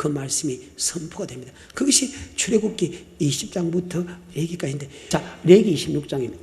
그 말씀이 선포가 됩니다. 그것이 출애굽기 20장부터 레기까지인데 자 레기 26장입니다.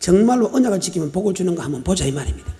정말로 언약을 지키면 복을 주는 거 한번 보자 이 말입니다.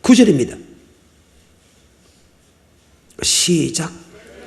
구절입니다 시작.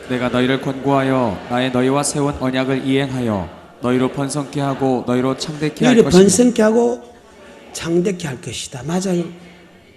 내가 너희를 권고하여 나의 너희와 세운 언약을 이행하여 너희로 번성케 하고 너희로 창대케 할 너희를 것이다. 번성케 하고 창대케 할 것이다. 맞아요.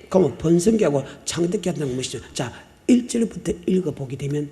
그러면 번성케 하고 창대케 한다는 건 무엇이죠? 자, 1절부터 읽어보게 되면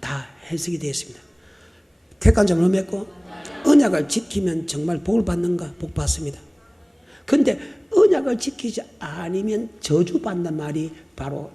다 해석이 되어 있습니다. 택한 점을 맺고 언약을 지키면 정말 복을 받는가? 복 받습니다. 근데 언약을 지키지 않으면 저주받는 말이 바로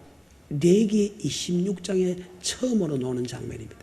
레기 26장에 처음으로 나오는 장면입니다.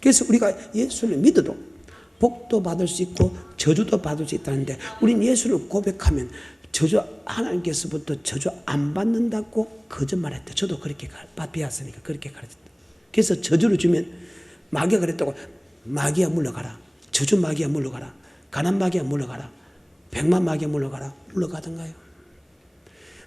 그래서 우리가 예수를 믿어도 복도 받을 수 있고 저주도 받을 수 있다는데 우린 예수를 고백하면 저주 하나님께서부터 저주 안 받는다고 거짓말했다. 저도 그렇게 배웠으니까 그렇게 가르쳤다. 그래서 저주를 주면 마귀가 그랬다고 마귀야 물러가라. 저주 마귀야 물러가라. 가난 마귀야 물러가라. 백만 마귀야 물러가라. 물러가던가요?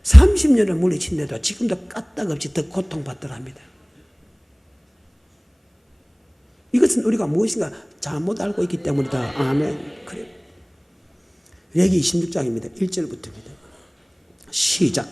30년을 물리친데도 지금도 까딱없이 더 고통받더랍니다. 이것은 우리가 무엇인가 잘못 알고 있기 때문이다. 아멘. 그래. 레기 26장입니다. 1절부터입니다. 시작.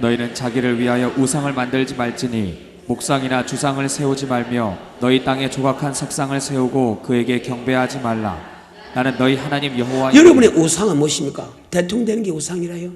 너희는 자기를 위하여 우상을 만들지 말지니 목상이나 주상을 세우지 말며 너희 땅에 조각한 석상을 세우고 그에게 경배하지 말라. 나는 너희 하나님 여호와 여러분의 우상은 무엇입니까? 대통령 되는 게 우상이라요.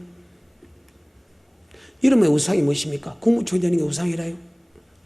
여러분의 우상이 무엇입니까? 국무총리 되는 게 우상이라요.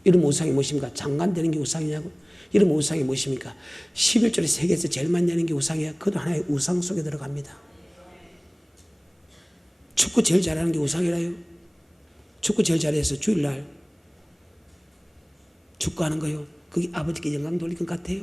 여러분 우상이 무엇입니까? 장관 되는 게 우상이냐고. 여러분 우상이 무엇입니까? 11절에 세계에서 제일 많이 내는 게 우상이야. 그것도 하나의 우상 속에 들어갑니다. 축구 제일 잘하는 게 우상이라요. 축구 제일 잘해서 주일날 축구하는 거요. 그게 아버지께 영광 돌릴 것 같아요.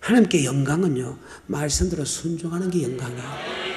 하나님께 영광은요, 말씀대로 순종하는 게 영광이에요.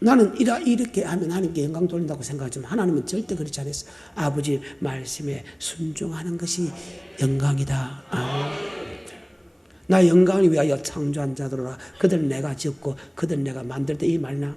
나는 이라, 이렇게 하면 하나님께 영광 돌린다고 생각하지만 하나님은 절대 그렇지 않았어. 아버지 말씀에 순종하는 것이 영광이다. 아멘. 나 영광을 위하여 창조한 자들아 그들 내가 지었고 그들 내가 만들 때 이 말이나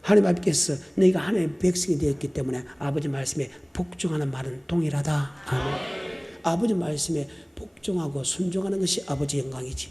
하나님 아버지께서 너희가 하나님의 백성이 되었기 때문에 아버지 말씀에 복종하는 말은 동일하다. 아멘. 아버지 말씀에 복종하고 순종하는 것이 아버지 영광이지.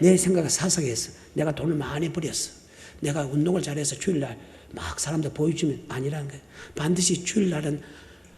내 생각을 사상해서 내가 돈을 많이 버렸어. 내가 운동을 잘해서 주일날 막 사람들 보여주면 아니라는 거예요. 반드시 주일날은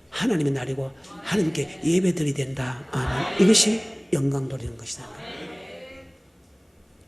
하나님의 날이고 하나님께 예배드려야 된다. 아멘. 이것이 영광 돌리는 것이다.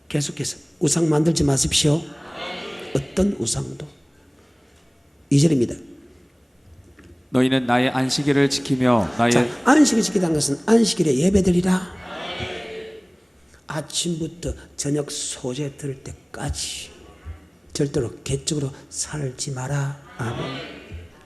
계속해서 우상 만들지 마십시오. 어떤 우상도. 2절입니다. 너희는 나의 안식일을 지키며 나의 자, 안식을 지키다는 것은 안식일에 예배드리라. 아침부터 저녁 소재 들을 때까지 절대로 개적으로 살지 마라. 아멘.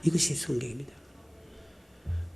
이것이 성경입니다.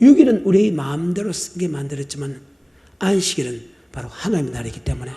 6일은 우리의 마음대로 쓰게 만들었지만 안식일은 바로 하나님의 날이기 때문에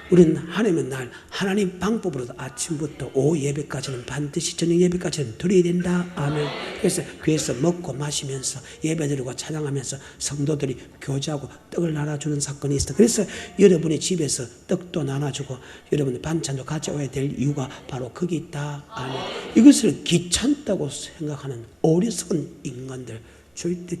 우리는 하나님의 날 하나님 방법으로 아침부터 오후 예배까지는 반드시 저녁 예배까지는 드려야 된다. 아멘. 그래서 교회에서 먹고 마시면서 예배드리고 찬양하면서 성도들이 교제하고 떡을 나눠주는 사건이 있어. 그래서 여러분의 집에서 떡도 나눠주고 여러분의 반찬도 가져와야 될 이유가 바로 거기 있다. 아멘. 이것을 귀찮다고 생각하는 어리석은 인간들 절대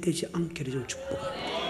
되지 않기를 좀 축복합니다.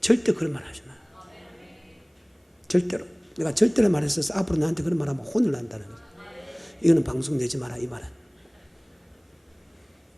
절대 그런 말 하지 마. 절대로. 내가 절대로 말했어서 앞으로 나한테 그런 말 하면 혼을 난다는 거죠. 이거는 방송되지 마라, 이 말은.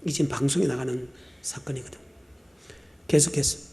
이 지금 방송에 나가는 사건이거든. 계속해서.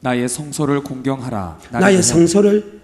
나의 성소를 공경하라. 나의 그냥 성소를,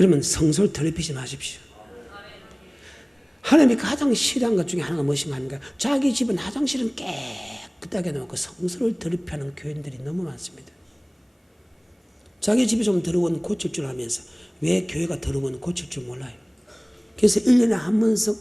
여러분, 성소를 더럽히지 마십시오. 하나님이 가장 싫어하는 것 중에 하나가 무엇인가 하니까 자기 집은 화장실은 깨끗하게 놓고 성소를 더럽히는 교인들이 너무 많습니다. 자기 집이 좀 더러운 고칠 줄 알면서 왜 교회가 더러운 고칠 줄 몰라요. 그래서 1년에 한 번씩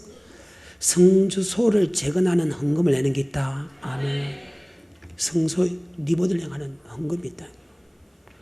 성주소를 재건하는 헌금을 내는 게 있다. 아멘. 성소 리모델링 하는 헌금이 있다.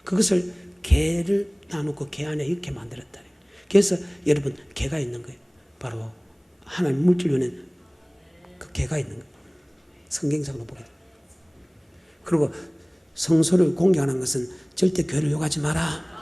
그것을 개를 나누고 개 안에 이렇게 만들었다. 그래서 여러분 개가 있는 거예요. 바로 하나님 물질로는 그 개가 있는 거예요. 성경상으로 보게 돼. 그리고 성소를 공개하는 것은 절대 교회를 욕하지 마라.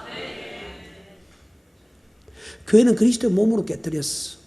교회는 그리스도 몸으로 깨뜨렸어.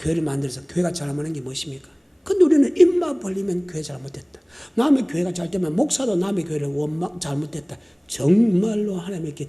교회를 만들어서 교회가 잘못한 게 무엇입니까? 근데 우리는 입만 벌리면 교회 잘못됐다. 남의 교회가 잘 되면 목사도 남의 교회를 원망 잘못됐다. 정말로 하나님께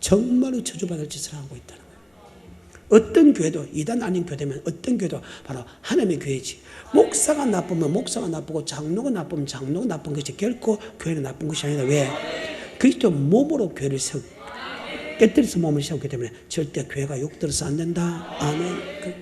정말로 저주받을 짓을 하고 거예요. 어떤 교회도 이단 아닌 교회면 어떤 교회도 바로 하나님의 교회지. 목사가 나쁘면 목사가 나쁘고 장로가 나쁘면 장로가 나쁜 것이 결코 교회는 나쁜 것이 아니다. 왜? 그리스도 몸으로 교회를 세우 깨뜨려서 몸을 세우기 때문에 절대 교회가 욕들어서 안 된다. 아멘. 그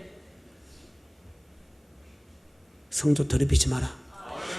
성도 더럽히지 마라.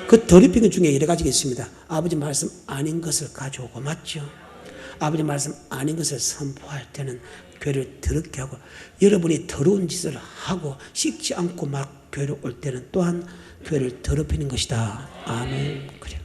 그 더럽히는 중에 여러 가지가 있습니다. 아버지 말씀 아닌 것을 가져오고 맞죠? 아버지 말씀 아닌 것을 선포할 때는 교회를 더럽게 하고 여러분이 더러운 짓을 하고 씻지 않고 막 교회로 올 때는 또한 교회를 더럽히는 것이다. 아멘. 그래요.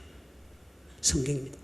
성경입니다.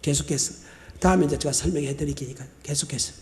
계속해서 다음에 이제 제가 설명해 드리니까 계속해서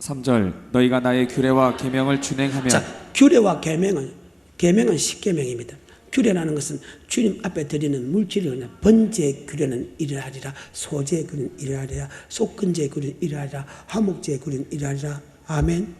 3절 너희가 나의 규례와 계명을 준행하면 자, 규례와 계명은 계명은 십계명입니다. 규례라는 것은 주님 앞에 드리는 그냥 번제 규례는 이러하리라, 소제 규례는 이러하리라, 속근제 규례는 이러하리라, 화목제 규례는 이러하리라. 아멘.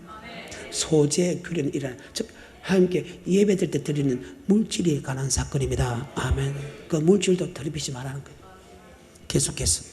소제 규례는 이러하리라. 즉 하나님께 예배드릴 때 드리는 물질에 관한 사건입니다. 아멘. 그 물질도 더럽히지 말라는 거예요. 계속해서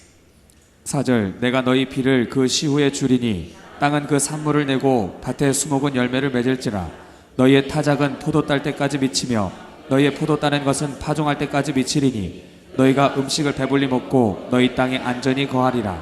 4절 내가 너희 비를 그 시후에 주리니 땅은 그 산물을 내고 밭에 수목은 열매를 맺을지라 너희의 타작은 포도 딸 때까지 미치며 너희의 포도 따는 것은 파종할 때까지 미치리니 너희가 음식을 배불리 먹고 너희 땅에 안전히 거하리라.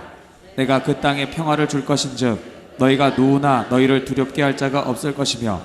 내가 그 땅에 평화를 줄 것인즉 너희가 누구나 너희를 두렵게 할 자가 없을 것이며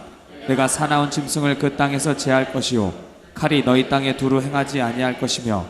내가 사나운 짐승을 그 땅에서 제할 것이요 칼이 너희 땅에 두루 행하지 아니할 것이며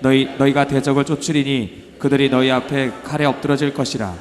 너희 너희가 대적을 쫓으리니 그들이 너희 앞에 칼에 엎드러질 것이라.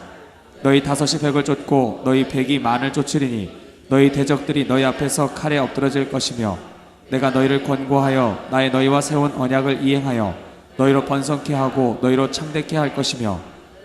너희 다섯이 백을 쫓고 너희 백이 만을 쫓으리니 너희 대적들이 너희 앞에서 칼에 엎드러질 것이며 내가 너희를 권고하여 나의 너희와 세운 언약을 이행하여 너희로 번성케 하고 너희로 창대케 할 것이며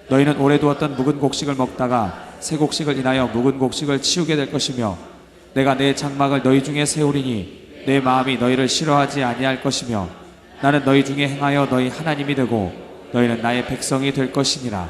너희는 오래 두었던 묵은 곡식을 먹다가 새 곡식을 인하여 묵은 곡식을 치우게 될 것이며 내가 내 장막을 너희 중에 세우리니 내 마음이 너희를 싫어하지 아니할 것이며 나는 너희 중에 행하여 너희 하나님이 되고 너희는 나의 백성이 될 것이니라.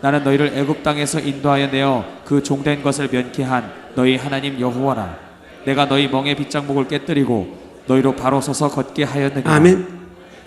나는 너희를 애굽 땅에서 인도하여 내어 그 종된 것을 면케한 너희 하나님 여호와라. 내가 너희 멍에 빗장목을 깨뜨리고 너희로 바로 서서 걷게 하였느니라 아멘.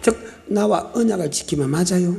즉 나와 언약을 지키면 맞아요.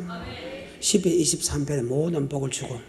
10회 23편에 모든 복을 주고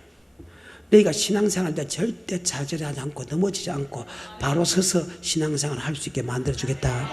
너희가 신앙생활 때 절대 좌절하지 않고 넘어지지 않고 바로 서서 신앙생활을 할수 있게 만들어 주겠다.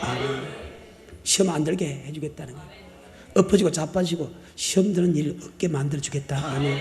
시험 안 들게 해 주겠다는 거예요. 엎어지고 자빠지고 시험 드는 일 없게 만들어 주겠다. 아멘.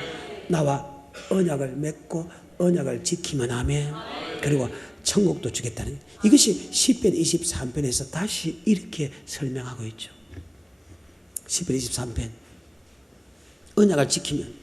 나와 언약을 맺고 언약을 지키면 아멘. 그리고 천국도 주겠다는 이것이 10편 23편에서 다시 이렇게 설명하고 있죠. 10편 23편 언약을 지키면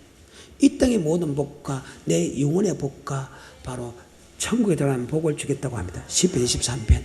이 땅의 모든 복과 내 영혼의 복과 바로 천국에 들어가는 복을 주겠다고 합니다. 10편 23편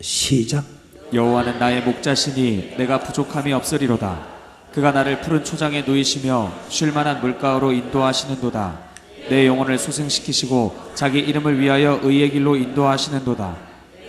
시작 여호와는 나의 목자시니 내가 부족함이 없으리로다. 그가 나를 푸른 초장에 누이시며 쉴만한 물가로 인도하시는도다. 내 영혼을 소생시키시고 자기 이름을 위하여 의의 길로 인도하시는도다.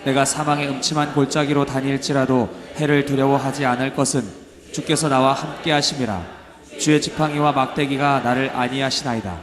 내가 사망의 음침한 골짜기로 다닐지라도 해를 두려워하지 않을 것은 주께서 나와 함께 하심이라. 주의 지팡이와 막대기가 나를 안위하시나이다.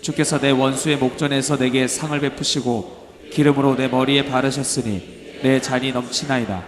주께서 내 원수의 목전에서 내게 상을 베푸시고 기름으로 내 머리에 바르셨으니 내 잔이 넘치나이다.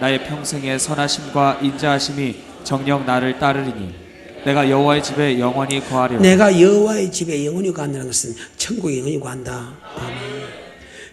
나의 평생의 선하심과 인자하심이 정녕 나를 따르리니 내가 여호와의 집에 영원히 거하리라. 내가 여호와의 집에 영원히 간다는 것은 천국에 영원히 간다. 아멘.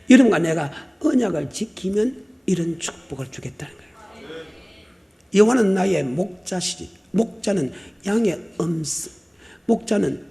여러분과 내가 언약을 지키면 이런 축복을 주겠다는 거예요. 여호와는 나의 목자시지. 목자는 양의 음성. 목자는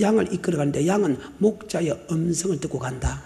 양을 이끌어 가는데 양은 목자의 음성을 듣고 간다.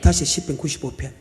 다시 10편 95편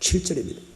7절입니다.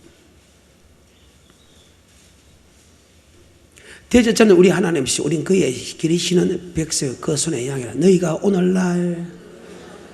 대제자는 우리 하나님이시 우린 그의 기리시는 백성 그 손의 양이라. 너희가 오늘날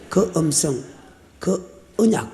그 음성 그 언약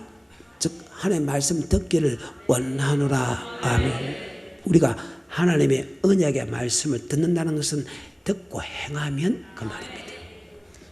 즉 하나님의 말씀 듣기를 원하노라. 아멘. 우리가 하나님의 언약의 말씀을 듣는다는 것은 듣고 행하면 그 말입니다.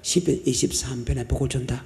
10편 23편에 복을 준다.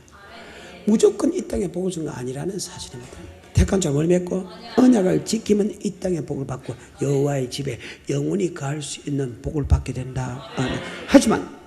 무조건 이 땅에 복을 준 거 아니라는 사실입니다 택한 자뭘 맺고 언약을 지키면 이 땅에 복을 받고 여호와의 집에 영원히 갈수 있는 복을 받게 된다. 아멘. 하지만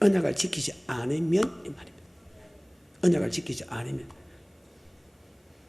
언약을 지키지 않으면 이 말입니다. 언약을 지키지 않으면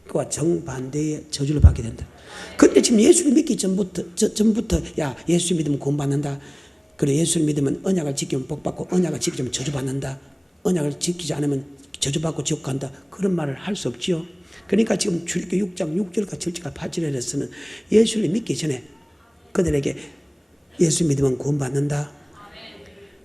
그와 정반대의 저주를 받게 된다. 근데 지금 예수를 믿기 전부터 저, 전부터 야 예수 믿으면 구원 받는다. 그래 예수를 믿으면 언약을 지키면 복 받고 언약을 지키면 저주 받는다. 언약을 지키지 않으면 저주받고 지옥 간다. 그런 말을 할 수 없지요. 그러니까 지금 출애굽 6장 6절과 7절과 8절에서는 예수를 믿기 전에 그들에게 예수 믿으면 구원받는다.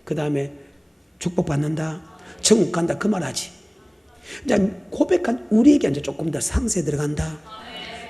그 다음에 축복받는다. 천국 간다. 그 말 하지. 이제 고백한 우리에게 이제 조금 더 상세 들어간다.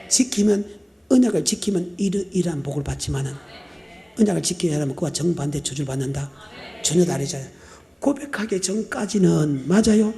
지키면 언약을 지키면 이러, 이러한 복을 받지만은 언약을 지키지 않으면 그와 정반대 저주를 받는다. 전혀 다르잖아요. 고백하기 전까지는 맞아요.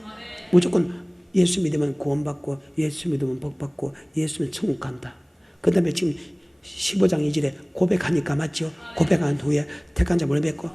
무조건 예수 믿으면 구원받고 예수 믿으면 복받고 예수 믿으면 천국 간다. 그 다음에 지금 15장 2절에 고백하니까 맞죠? 고백한 후에 택한 자 물뱉고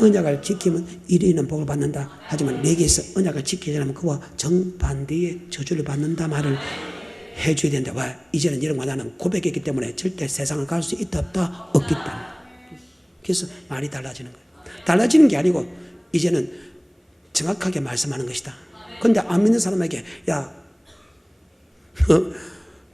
언약을 지키면 이리는 복을 받는다. 하지만 내게서 언약을 지키지 않으면 그와 정반대의 저주를 받는다 말을 해줘야 된다. 왜? 이제는 이런 거 나는 고백했기 때문에 절대 세상을 갈 수 있다 없다 없기 때문에. 그래서 말이 달라지는 거예요. 달라지는 게 아니고 이제는 정확하게 말씀하는 것이다. 근데 안 믿는 사람에게 야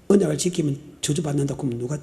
언약을 지키면 저주받는다 그러면 누가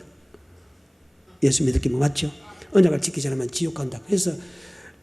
예수 믿기면 맞죠? 언약을 지키지 않으면 지옥 간다. 그래서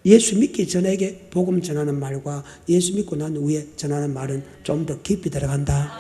예수 믿기 전에게 복음 전하는 말과 예수 믿고 난 후에 전하는 말은 좀 더 깊이 들어간다.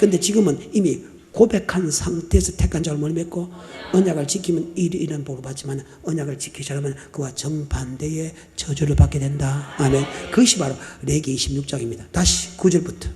근데 지금은 이미 고백한 상태에서 택한 못 맺고 언약을 지키면 이리 이런 복을 받지만 언약을 지키지 않으면 그와 정반대의 저주를 받게 된다. 아멘. 그것이 바로 레기 26장입니다. 다시 9절부터.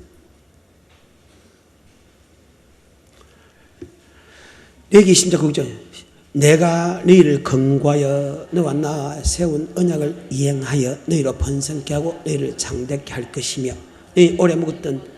레기 26장 9절. 내가 너희를 건과여 너와 나 세운 언약을 이행하여 너희로 번성케 하고 너희를 장대케 할 것이며 너희 오래 먹었던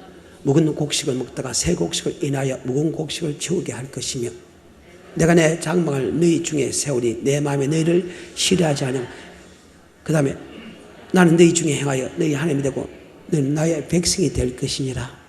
묵은 곡식을 먹다가 새 곡식을 인하여 묵은 곡식을 채우게 할 것이며 내가 내 장막을 너희 중에 세우니 내 마음에 너희를 싫어하지 않으면 그 다음에 나는 너희 중에 행하여 너희 하나님이 되고 너희는 나의 백성이 될 것이니라.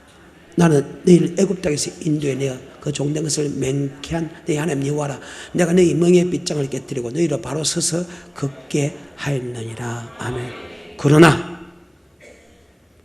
나는 너희를 애굽 땅에서 인도해 내어 그 종된 것을 맹쾌한 너희 하나님 여호와라. 내가 너희 멍에 빗장을 깨뜨리고 너희로 바로 서서 걷게 하였느니라. 아멘. 그러나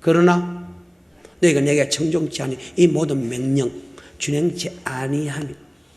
그러나 너희가 내게 청종치 아니 이 모든 명령 준행치 아니하며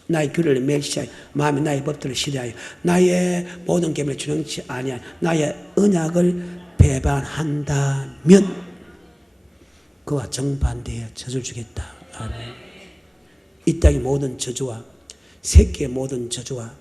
나의 규례를 멸시하여 마음에 나의 법들을 싫어하여 나의 모든 계명을 준행치 아니하여 나의 언약을 배반한다면 그와 정반대의 저주를 주겠다. 아멘. 이 땅의 모든 저주와 세계의 모든 저주와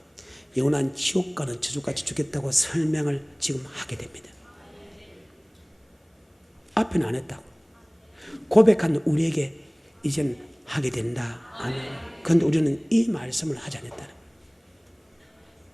영원한 지옥 가는 저주까지 주겠다고 설명을 지금 하게 됩니다. 앞에는 안 했다고. 고백한 우리에게 이제는 하게 된다. 아멘. 그런데 우리는 이 말씀을 하지 거예요.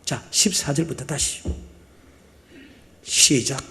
자, 14절부터 다시. 시작.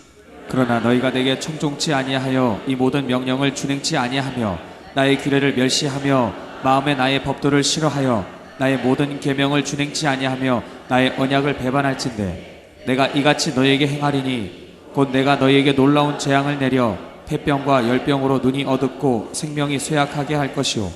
그러나 너희가 내게 청종치 아니하여 이 모든 명령을 준행치 아니하며 나의 규례를 멸시하며 마음에 나의 법도를 싫어하여 나의 모든 계명을 준행치 아니하며 나의 언약을 배반할진대 내가 이같이 너희에게 행하리니 곧 내가 너희에게 놀라운 재앙을 내려 폐병과 열병으로 눈이 어둡고 생명이 쇠약하게 할 것이요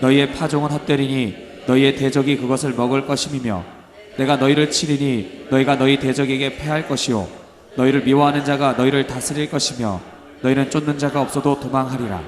너희의 파종은 헛되리니 너희의 대적이 그것을 먹을 것임이며 내가 너희를 치리니 너희가 너희 대적에게 패할 것이요 너희를 미워하는 자가 너희를 다스릴 것이며 너희는 쫓는 자가 없어도 도망하리라.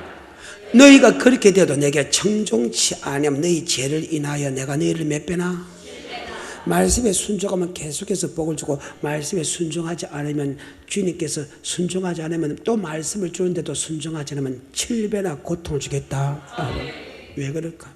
너희가 그렇게 되어도 내게 청종치 아니하면 너희 죄를 인하여 내가 너희를 몇 배나 말씀에 순종하면 계속해서 복을 주고 말씀에 순종하지 않으면 주님께서 순종하지 않으면 또 말씀을 주는데도 순종하지 않으면 7배나 고통을 주겠다. 아, 왜 그럴까?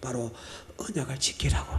바로 언약을 지키라고.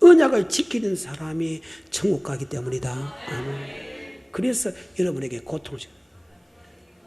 언약을 지키는 사람이 천국 가기 때문이다. 아멘. 그래서 여러분에게 고통을 주.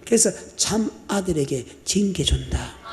그래서 참 아들에게 징계 준다.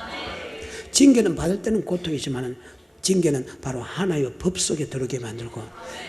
징계는 받을 때는 고통이지만은 징계는 바로 하나의 법 속에 들어오게 만들고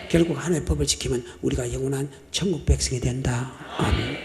결국 하나의 법을 지키면 우리가 영원한 천국 백성이 된다. 아멘.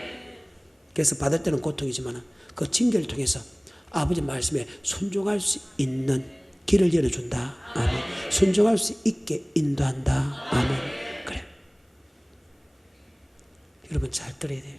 그래서 받을 때는 고통이지만은 그 징계를 통해서 아버지 말씀에 순종할 수 있는 길을 열어준다. 아멘. 순종할 수 있게 인도한다. 아멘. 그래. 여러분 잘 들어야 돼요.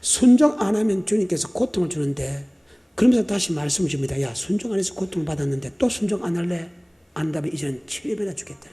순종 안 하면 주님께서 고통을 주는데 그러면서 다시 말씀을 줍니다. 야 순종 안 해서 고통을 받았는데 또 순종 안 할래? 안 한다면 이제는 7배나 주겠다.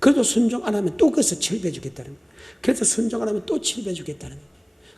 그래도 순종 안 하면 또 그것을 7배 주겠다는. 그래서 순종 안 하면 또 칠배 주겠다는 거예요.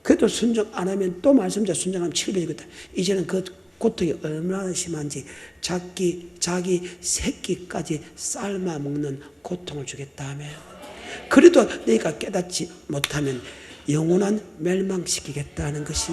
그래도 순종 안 하면 또 말씀대로 순종하면 칠배 주겠다. 이제는 그 고통이 얼마나 심한지 자기 자기 새끼까지 삶아 먹는 고통을 주겠다 하면 그래도 내가 깨닫지 못하면 영원한 멸망시키겠다는 것이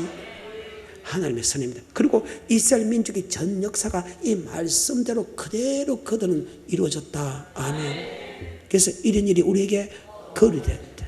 하나님의 선입니다. 그리고 이스라엘 민족의 전 역사가 이 말씀대로 그대로 그들은 이루어졌다. 아멘. 그래서 이런 일이 우리에게 거리 된다.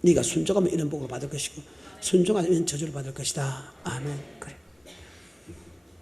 네가 순종하면 이런 복을 받을 것이고 순종하면 저주를 받을 것이다. 아멘. 그래.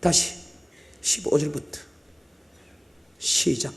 다시 15절부터 시작.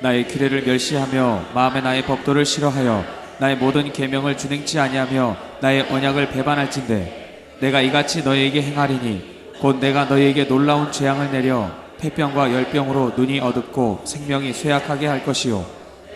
나의 규례를 멸시하며 마음에 나의 법도를 싫어하여 나의 모든 계명을 준행치 아니하며 나의 언약을 배반할진대 내가 이같이 너희에게 행하리니 곧 내가 너희에게 놀라운 재앙을 내려 폐병과 열병으로 눈이 어둡고 생명이 쇠약하게 할 것이요.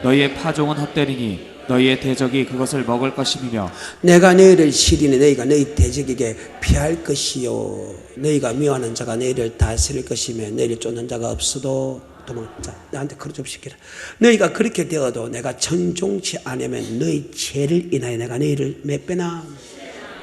너희의 파종은 헛되리니 너희의 대적이 그것을 먹을 것임이며 내가 너희를 시리니 너희가 너희 대적에게 피할 것이요. 너희가 미워하는 자가 너희를 다스릴 것이며 너희를 쫓는 자가 없어도 도망자. 나한테 그러 좀 시키라. 너희가 그렇게 되어도 내가 전종치 않으면 너희 죄를 인하여 내가 너희를 몇 배나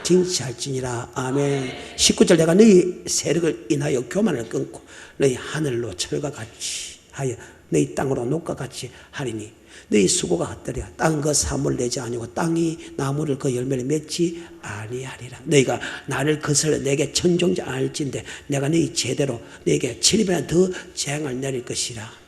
징치할지니라. 아멘. 19절 내가 너희 세력을 인하여 교만을 끊고 너희 하늘로 철과 같이 하여 너희 땅으로 녹과 같이 하리니 너희 수고가 헛되리라. 땅그 사물 내지 아니고 땅이 나무를 그 열매를 맺지 아니하리라. 너희가 나를 거슬러 내게 천종지 않을진데 내가 너희 제대로 너에게 칠배나 더 재앙을 내릴 것이라.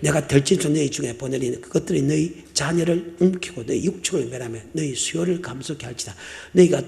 내가 덜진수 너희 중에 보내리니 그것들이 너희 자녀를 움키고 너희 육축을 멸하며 너희 수요를 감속케 할지다. 너희가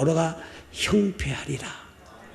돌아가 형폐하리라.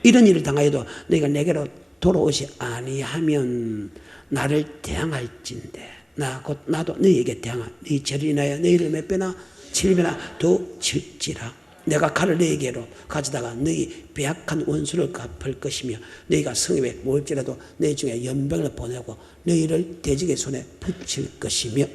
이런 일을 당하여도 너희가 내게로 돌아오지 아니하면 나를 대항할진대. 나 곧 나도 너희에게 대항하 너희 죄를 인하여 너희를 몇 배나 칠 배나 더 칠지라. 내가 칼을 너희에게로 가져다가 너희 배약한 원수를 갚을 것이며 너희가 성읍에 모일지라도 너희 중에 연병을 보내고 너희를 대적의 손에 붙일 것이며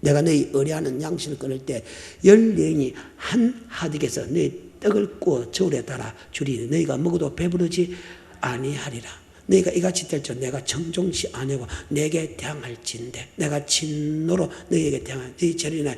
내가 너희 의뢰하는 양식을 끊을 때 열 여인이 한 하득에서 너희 떡을 구워 저울에 달아 주리니 너희가 먹어도 배부르지 아니하리라 너희가 이같이 될 줄 내가 정종치 아니고 내게 대항할진대 내가 진노로 너희에게 대항할 너희 인하여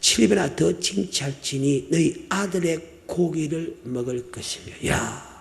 칠배나 더 징치할지니 너희 아들의 고기를 먹을 것이며 야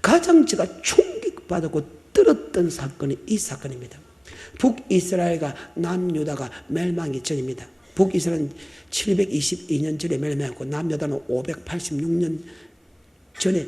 가장 제가 충격받았고 떨었던 사건이 이 사건입니다. 북이스라엘과 남유다가 멸망이 전입니다. 북이스라엘은 722년 전에 멸망했고 남유다는 586년 전에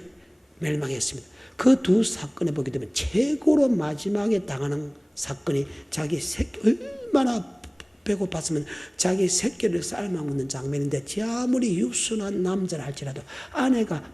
멸망했습니다. 그 두 사건을 보게 되면 최고로 마지막에 당하는 사건이 자기 새끼 얼마나 배고팠으면 자기 새끼를 삶아 먹는 장면인데 제 아무리 유순한 남자라 할지라도 아내가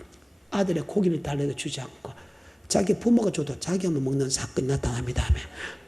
아들의 고기를 달래도 주지 않고 자기 부모가 줘도 자기만 먹는 사건이 나타납니다.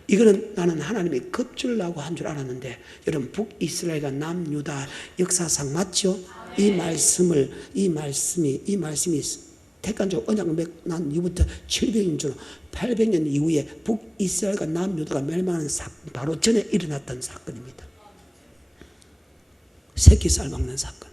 이거는 나는 하나님이 겁줄라고 한 줄 알았는데 여러분 북이스라엘과 남유다 역사상 맞죠? 이 말씀을 이 말씀이 이 말씀이 택간적 언약을 난 이후부터 700년 전 800년 이후에 북이스라엘과 남유다가 멸망하는 사건 바로 전에 일어났던 사건입니다. 새끼 쌀 먹는 사건.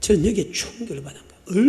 저는 여기에 충격을 받은 거예요.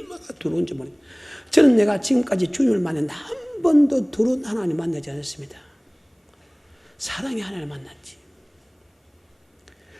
얼마나 두려운지 모릅니다. 저는 내가 지금까지 주님을 만났는데 한 번도 두려운 하나님 만나지 않았습니다. 사랑의 하나님을 만났지.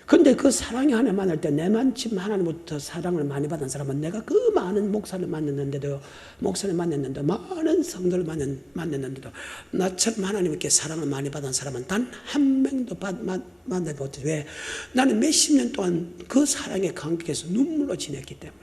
근데 그 사랑의 하나님 만날 때 내만큼 하나님부터 사랑을 많이 받은 사람은 내가 그 많은 목사를 만났는데도 목사를 만났는데 많은 성도를 만났, 만났는데도 나처럼 하나님께 사랑을 많이 받은 사람은 단 한 명도 만나지 못해 왜? 나는 몇십 년 동안 그 사랑의 관계에서 눈물로 지냈기 때문에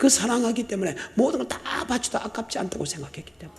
그 사랑하기 때문에 모든 걸 다 바쳐도 아깝지 않다고 생각했기 때문에.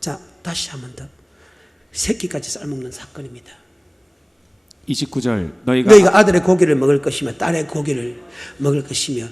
자 다시 한 번 더. 새끼까지 쌀먹는 사건입니다. 29절 너희가 너희가 아들의 고기를 먹을 것이며 딸의 고기를 먹을 것이며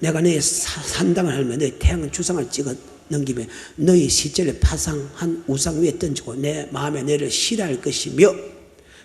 내가 너희 사- 산당을 하며 너희 태양의 주상을 찍어 넘기며 너희 시절에 파상한 우상 위에 던지고 내 마음에 너희를 싫어할 것이며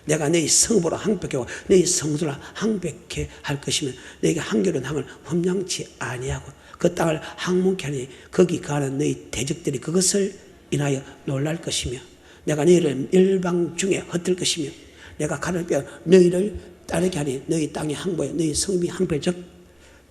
내가 너희 성부로 항백하고 너희 성수를 항백해 할 것이며 너희가 한결은 항을 험량치 아니하고 그 땅을 항문케 하니 거기 가는 너희 대적들이 그것을 인하여 놀랄 것이며 내가 너희를 일방 중에 흩을 것이며 내가 칼을 빼어 너희를 따르게 하니 너희 땅이 항보에 너희 성이 항배적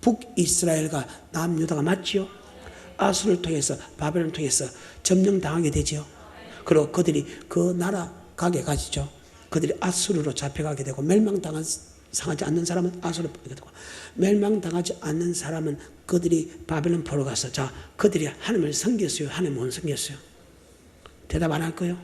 북이스라엘과 남유다가 맞지요? 아수를 통해서 바벨을 통해서 점령당하게 되지요. 그리고 그들이 그 나라 가게 가시죠. 그들이 아수르로 잡혀가게 되고 멸망당한 상하지 않는 사람은 아수르로 되고 멸망당하지 않는 사람은 그들이 바벨론 포로 가서 자 그들이 하나님을 섬겼어요. 하나님 못 섬겼어요. 대답 안 할 거요?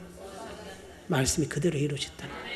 말씀이 그대로 이루어졌다는 거예요.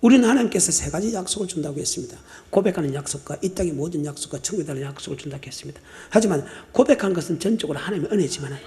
우리는 하나님께서 세 가지 약속을 준다고 했습니다. 고백하는 약속과 이 땅의 모든 약속과 천국에 달하는 약속을 준다고 했습니다. 하지만 고백한 것은 전적으로 하나님의 은혜지만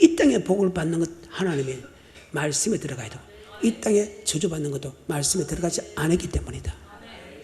이 땅에 복을 받는 것 하나님의 말씀에 들어가야 되고 이 땅에 저주받는 것도 말씀에 들어가지 않았기 때문이다.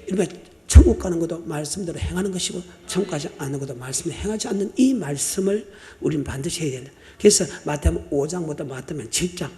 그러니까 천국 가는 것도 말씀대로 행하는 것이고 천국 가지 않는 것도 말씀을 행하지 않는 이 말씀을 우리는 반드시 해야 된다. 그래서 마태복음 5장부터 마태복음 7장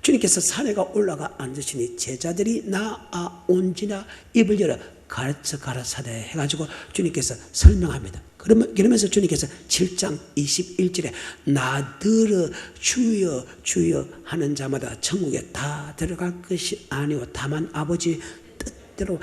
주님께서 산에가 올라가 앉으시니 제자들이 나아온지나 입을 열어 가르쳐 가라사대 해가지고 주님께서 설명합니다. 그러면, 그러면서 주님께서 7장 21절에 나들어 주여 주여 하는 자마다 천국에 다 들어갈 것이 아니오 다만 아버지 뜻대로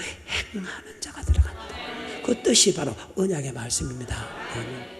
행하는 자가 들어간다. 그 뜻이 바로 언약의 말씀입니다. 아멘.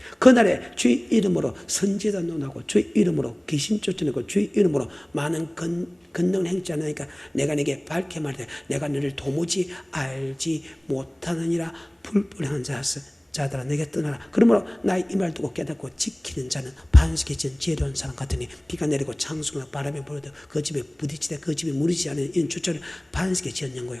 그날에 주의 이름으로 선지자 논하고 주의 이름으로 귀신 쫓아내고 주의 이름으로 많은 건, 건능을 행치 않으니까 내가 내게 밝게 말해 내가 너를 도무지 알지 못하느니라 불불한 자스 자들아 내게 떠나라. 그러므로 나의 이 말 두고 깨닫고 지키는 자는 반석에 진 지혜로운 사람 같으니 비가 내리고 창수나 바람이 불어도 그 집에 부딪히되 그 집이 무리지 않은 이런 주처를 반석에 지었는 거요.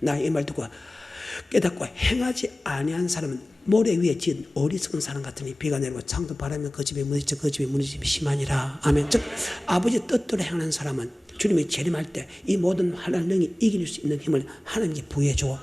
나의 이 말 두고 깨닫고 행하지 아니한 사람은 모래 위에 지은 어리석은 사람 같으니 비가 내리고 창도 바람에 그 집에 무너져 그 집에 무너짐이 심하니라. 아멘. 즉 아버지 뜻대로 행하는 사람은 주님이 재림할 때 이 모든 환란 능이 이길 수 있는 힘을 하나님께 부여해 줘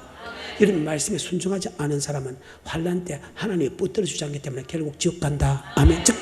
이런 말씀에 순종하지 않은 사람은 환란 때 하나님이 붙들어 주지 않기 때문에 결국 지옥 간다 아멘 즉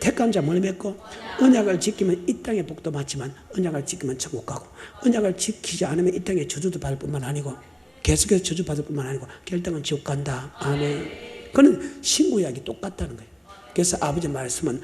택한 자 머리 맺고 언약을 지키면 이 땅의 복도 받지만 언약을 지키면 천국 가고 언약을 지키지 않으면 이 땅의 저주도 받을 뿐만 아니고 계속해서 저주받을 뿐만 아니고 결정은 지옥 간다. 아멘. 그는 신구약이 똑같다는 거예요. 그래서 아버지 말씀은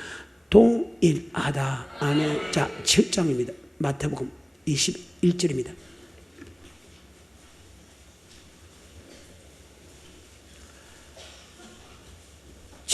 동일하다. 아멘. 자, 7장입니다. 마태복음 21절입니다.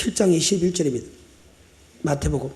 칠장 21절입니다. 마태복음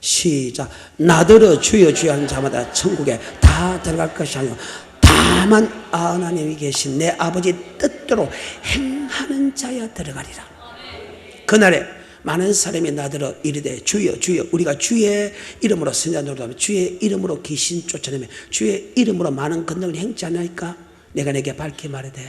시작 나더러 주여 주여 하는 자마다 천국에 다 들어갈 것이 아니요 다만 하나님이 계신 내 아버지 뜻대로 행하는 자야 들어가리라. 그날에 많은 사람이 나더러 이르되 주여 주여 우리가 주의 이름으로 선자 노릇하며 주의 이름으로 귀신 쫓아내며 주의 이름으로 많은 건능을 행치 않나이까 내가 내게 밝게 말하되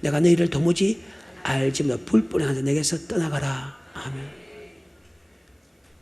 내가 너희를 도무지 알지 못 불뿐히 한자 내게서 떠나가라 아멘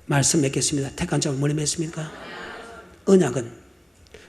말씀 맺겠습니다 택한 자를 뭐니 맺습니까 언약은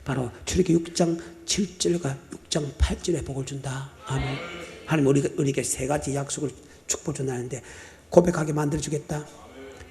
바로 출애기 6장 7절과 6장 8절에 복을 준다. 아멘. 하나님 우리가 우리에게 세 가지 약속을 축복 준다는데 고백하게 만들어 주겠다.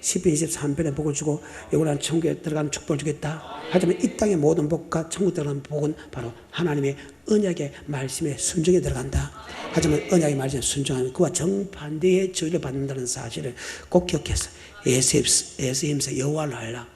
10편 23편에 복을 주고 영원한 천국에 들어가는 축복을 주겠다. 하지만 이 땅의 모든 복과 천국 들어가는 복은 바로 하나님의 언약의 말씀에 순종에 들어간다. 하지만 언약의 말씀에 순종하면 그와 정반대의 저주를 받는다는 사실을 꼭 기억해서 에스임서 여호와를 알라.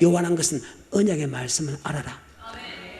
여호와라는 것은 언약의 말씀을 알아라.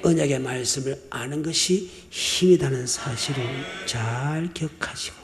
언약의 말씀을 아는 것이 힘이라는 사실을 잘 기억하시고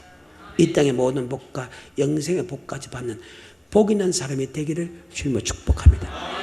이 땅의 모든 복과 영생의 복까지 받는 복 있는 사람이 되기를 주님을 축복합니다.